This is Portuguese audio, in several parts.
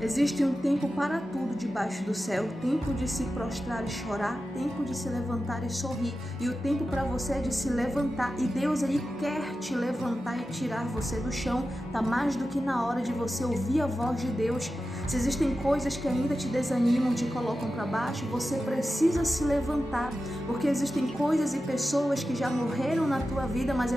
Existe um tempo para tudo debaixo do céu, tempo de se prostrar e chorar, tempo de se levantar e sorrir, e o tempo para você é de se levantar, e Deus ele quer te levantar e tirar você do chão. Tá mais do que na hora de você ouvir a voz de Deus. Se existem coisas que ainda te desanimam, te colocam para baixo, você precisa se levantar, porque existem coisas e pessoas que já morreram na tua vida, mas é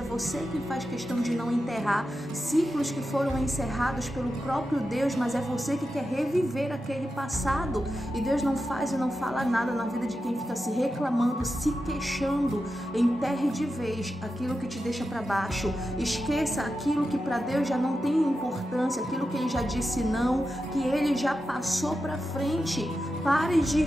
você que faz questão de não enterrar, ciclos que foram encerrados pelo próprio Deus, mas é você que quer reviver aquele passado. E Deus não faz e não fala nada na vida de quem fica se reclamando, se queixando. Enterre de vez aquilo que te deixa para baixo. Esqueça aquilo que para Deus já não tem importância, aquilo que ele já disse não, que ele já passou para frente. Pare de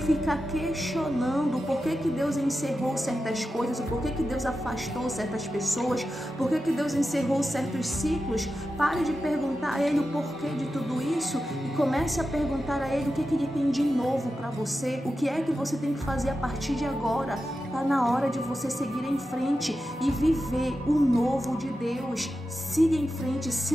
ficar questionando por que, que Deus encerrou certas coisas, por que, que Deus afastou certas pessoas, por que, que Deus encerrou certos ciclos. Pare de perguntar a Ele o porquê de tudo isso e comece a perguntar a Ele o que, que Ele tem de novo para você, o que é que você tem que fazer a partir de agora. Está na hora de você seguir em frente e viver o novo de Deus. Siga em frente, se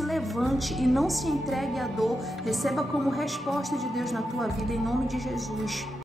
levante e não se entregue à dor. Receba como resposta de Deus na tua vida, em nome de Jesus.